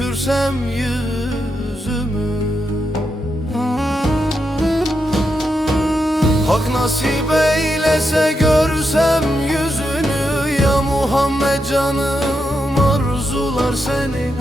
sürsem yüzümü. Hak nasip eylese görsem yüzünü Ya Muhammed canım arzular seni.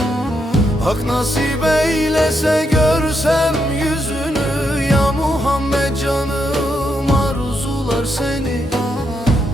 Hak nasip eylese görsem yüzünü Ya Muhammed canım arzular seni.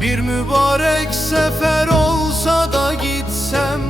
Bir mübarek sefer olsa da gitsem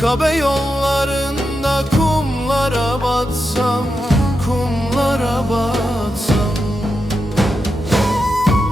Kabe yolların kumlara batsam Kumlara batsam.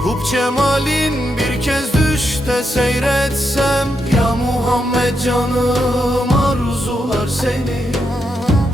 Hub cemalin bir kez düşte seyretsem Ya Muhammed canım arzular seni.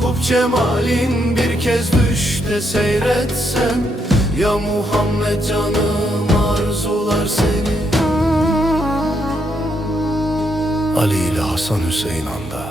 Hub cemalin bir kez düşte seyretsem Ya Muhammed canım arzular seni. Ali ile Hasan Hüseyin anda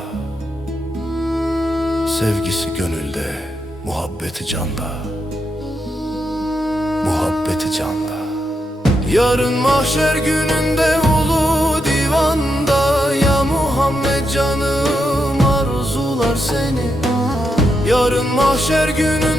Sevgisi gönülde, muhabbeti canda. Muhabbeti canda. Yarın mahşer gününde ulu divanda Ya Muhammed canım arzular seni. Yarın mahşer gününde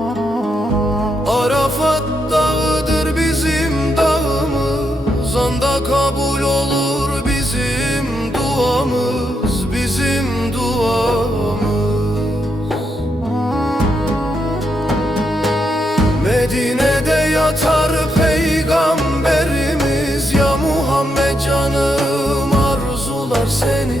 Medine'de yatar peygamberimiz. Ya Muhammed canım arzular seni.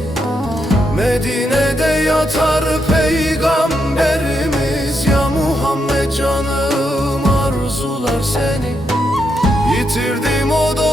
Medine'de yatar peygamberimiz. Ya Muhammed canım arzular seni. Yitirdim o dostu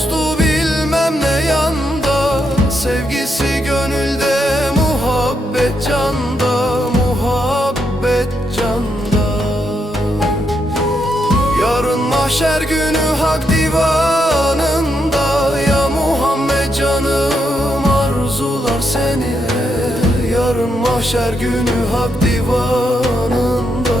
Yarın mahşer günü hak divanında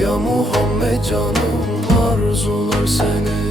Ya Muhammed canım arzular seni.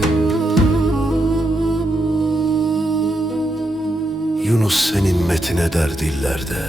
Yunus senin metin eder dillerde.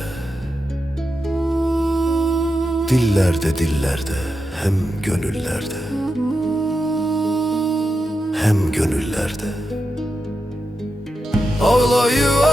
Dillerde dillerde hem gönüllerde. Hem gönüllerde. Ağlayı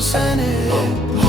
seni